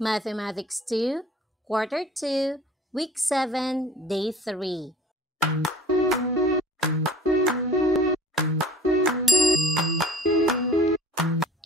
Mathematics 2, Quarter 2, Week 7, Day 3.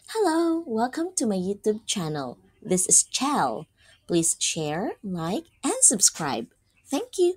Hello, welcome to my YouTube channel. This is Chal. Please share, like, and subscribe. Thank you.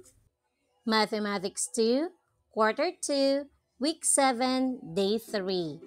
Mathematics 2, Quarter 2, Week 7, Day 3.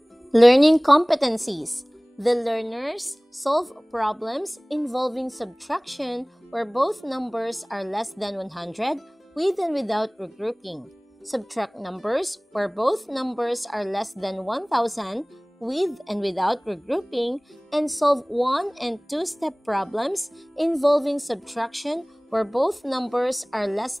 Learning competencies. The learners solve problems involving subtraction where both numbers are less than 100 with and without regrouping. Subtract numbers where both numbers are less than 1000 with and without regrouping and solve one and two step problems involving subtraction where both numbers are less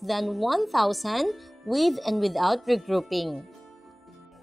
than 1000 with and without regrouping.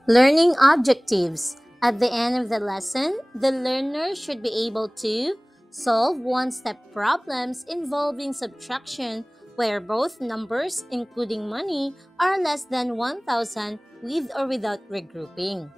Learning objectives. At the end of the lesson, the learner should be able to solve one-step problems involving subtraction where both numbers, including money, are less than 1,000 with or without regrouping.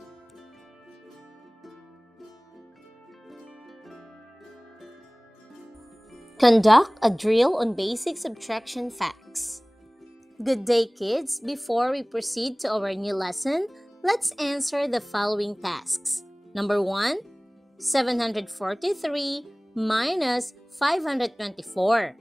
Conduct a drill on basic subtraction facts. Good day, kids. Before we proceed to our new lesson, Let's answer the following tasks. Number 1, 743 minus 524.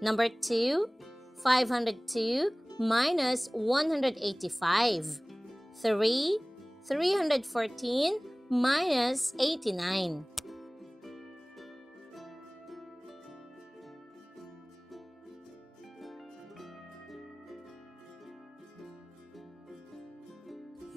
Number 2, 502 minus 185. 3, 314 minus 89.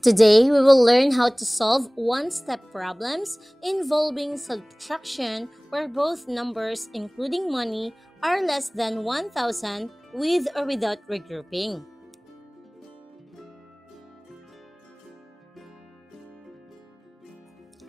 Today, we will learn how to solve one-step problems involving subtraction where both numbers, including money, are less than 1,000 with or without regrouping.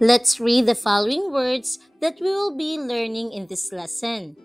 Let's read the following words that we will be learning in this lesson.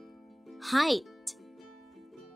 Height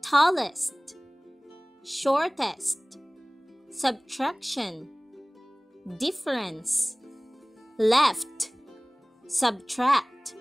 Tallest Shortest Subtraction difference, left, subtract,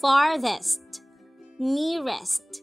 farthest, nearest,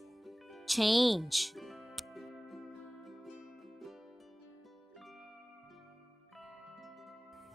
change.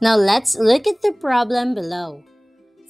Now let's look at the problem below.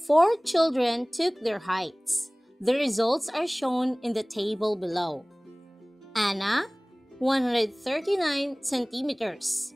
Four children took their heights. The results are shown in the table below. Anna, 139 centimeters.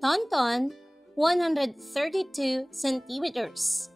Tonton, 132 centimeters.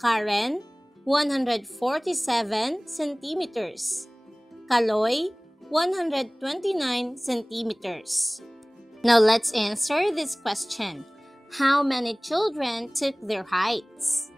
Karen, 147 centimeters. Kaloy, 129 centimeters. Now let's answer this question. How many children took their heights?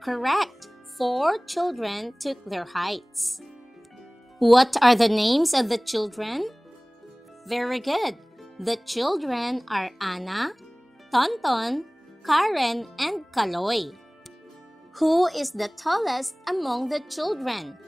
Correct. Four children took their heights. What are the names of the children? Very good. The children are Anna, Tonton, Karen, and Kaloy. Who is the tallest among the children?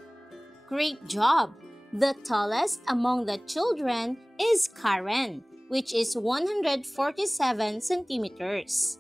Great job! The tallest among the children is Karen, which is 147 centimeters.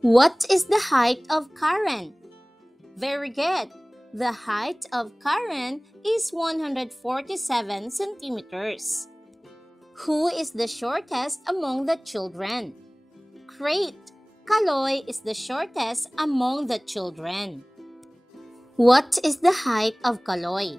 What is the height of Karen? Very good. The height of Karen is 147 centimeters. Who is the shortest among the children? Great! Kaloy is the shortest among the children. What is the height of Kaloy?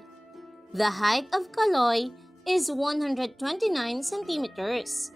The height of Kaloy is 129 centimeters.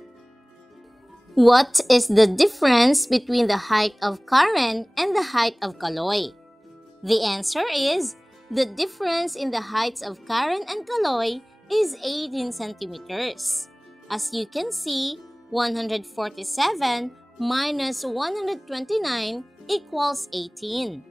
What is the difference between the height of Karen and the height of Kaloy? The answer is the difference in the heights of Karen and Kaloy is 18 centimeters. As you can see, 147 minus 129 equals 18.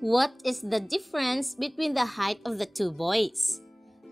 What is the difference between the height of the two boys?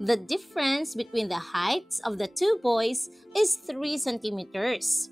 The difference between the heights of the two boys is 3 centimeters.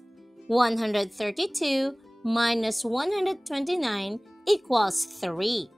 132 minus 129 equals 3.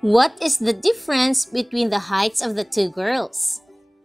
What is the difference between the heights of the two girls?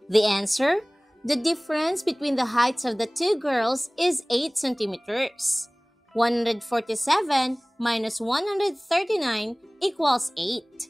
The answer the difference between the heights of the two girls is 8 centimeters. 147 minus 139 equals 8.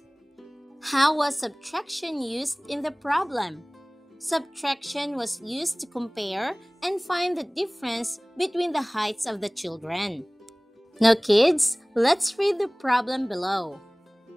How was subtraction used in the problem? Subtraction was used to compare and find the difference between the heights of the children. Now, kids, let's read the problem below.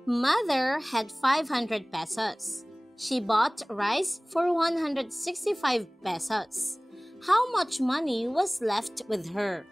Mother had 500 pesos. She bought rice for 165 pesos. How much money was left with her?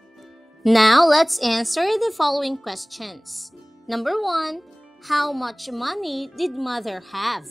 Now, let's answer the following questions. Number one, how much money did mother have?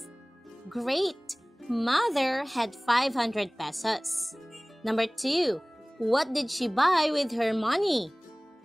Great! Mother had 500 pesos. Number two, what did she buy with her money?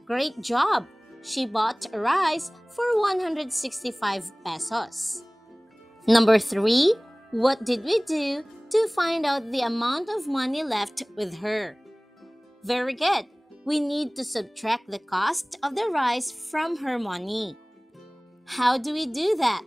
Great job! She bought rice for 165 pesos. Number three, what did we do to find out the amount of money left with her? Very good. We need to subtract the cost of the rice from her money. How do we do that?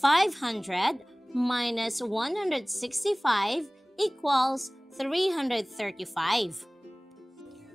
500 minus 165 equals 335.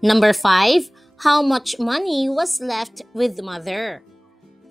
Number 5. How much money was left with mother?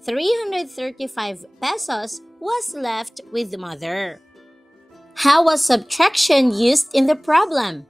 335 pesos was left with the mother. How was subtraction used in the problem?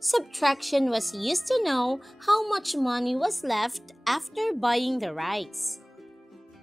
Subtraction was used to know how much money was left after buying the rice.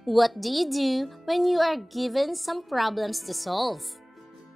What do you do when you are given some problems to solve?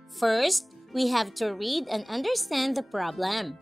First, we have to read and understand the problem.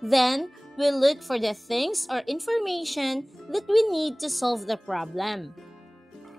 Then, we look for the things or information that we need to solve the problem.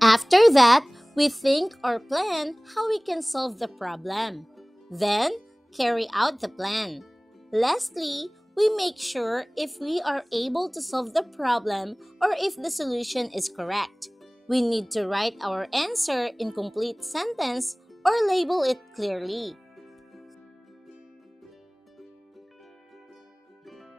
After that, we think or plan how we can solve the problem. Then, carry out the plan. Lastly, we make sure if we are able to solve the problem or if the solution is correct. We need to write our answer in complete sentence or label it clearly.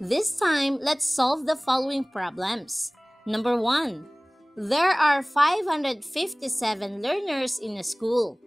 This time, let's solve the following problems. Number 1. There are 557 learners in a school.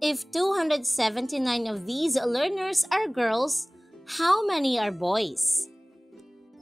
If 279 of these learners are girls, how many are boys?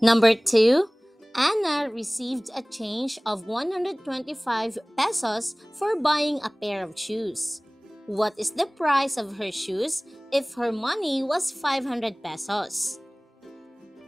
Number 2. Anna received a change of 125 pesos for buying a pair of shoes. What is the price of her shoes if her money was 500 pesos?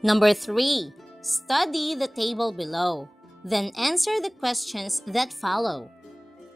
Number 3. Study the table below. Then answer the questions that follow.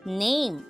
Name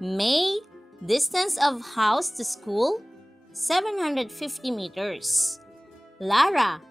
May Distance of house to school 750 meters. Lara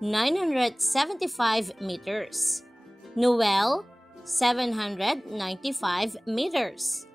975 meters. Noel, 795 meters.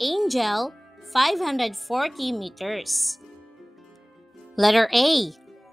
Angel, 540 meters. Letter A.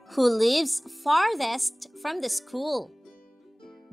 Who lives farthest from the school?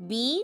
B.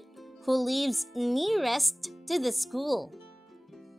Who lives nearest to the school?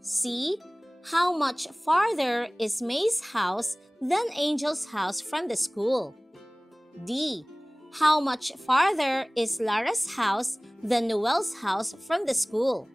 C. How much farther is May's house than Angel's house from the school? D. How much farther is Lara's house than Noel's house from the school?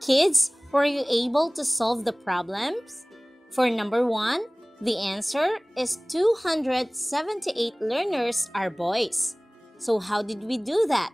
Kids, were you able to solve the problems? For number one, the answer is 278 learners are boys. So how did we do that?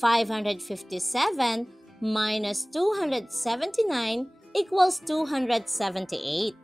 557 minus 279 equals 278.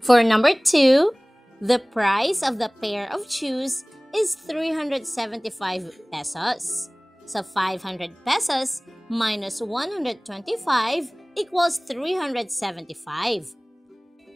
For number two, the price of the pair of shoes is 375 pesos. So 500 pesos minus 125 equals 375.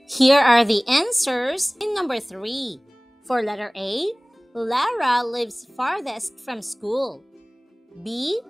Here are the answers in number 3. For letter A, Lara lives farthest from school. B,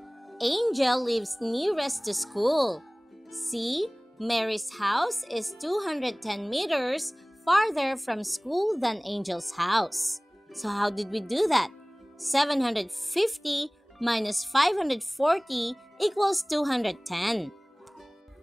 Angel lives nearest to school. C, Mary's house is 210 meters farther from school than Angel's house. So how did we do that? 750 minus 540 equals 210.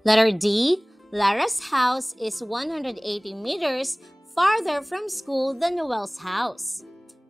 Letter D, Lara's house is 180 meters farther from school than Noel's house.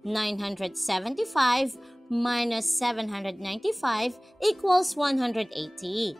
975 minus 795 equals 180.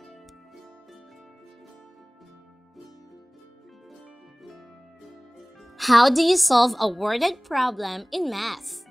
How do you solve a worded problem in math?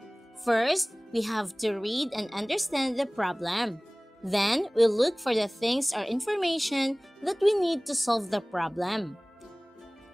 First, we have to read and understand the problem. Then we look for the things or information that we need to solve the problem.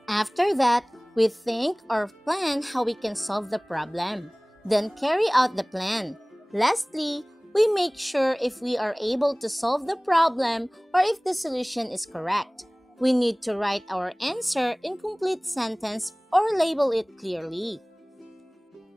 After that, we think or plan how we can solve the problem. Then carry out the plan. Lastly, we make sure if we are able to solve the problem or if the solution is correct. We need to write our answer in complete sentence or label it clearly.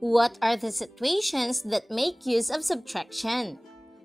What are the situations that make use of subtraction?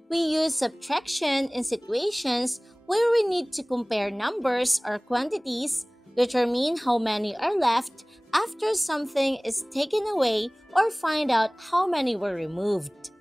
We use subtraction in situations where we need to compare numbers or quantities, determine how many are left after something is taken away, or find out how many were removed.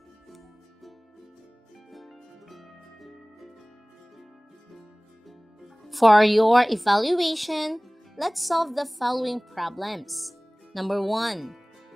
For your evaluation, let's solve the following problems. Number 1.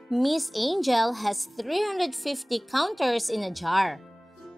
Miss Angel has 350 counters in a jar.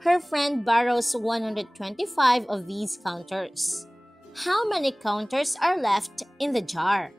Her friend borrows 125 of these counters. How many counters are left in the jar?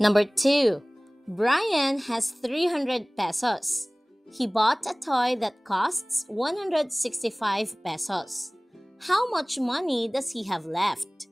Number 2. Brian has 300 pesos. He bought a toy that costs 165 pesos. How much money does he have left?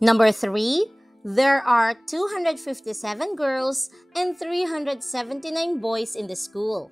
Number 3. There are 257 girls and 379 boys in the school.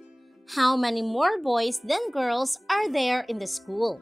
How many more boys than girls are there in the school?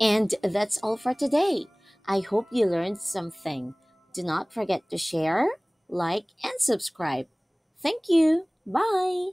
And that's all for today. I hope you learned something. Do not forget to share, like, and subscribe. Thank you. Bye.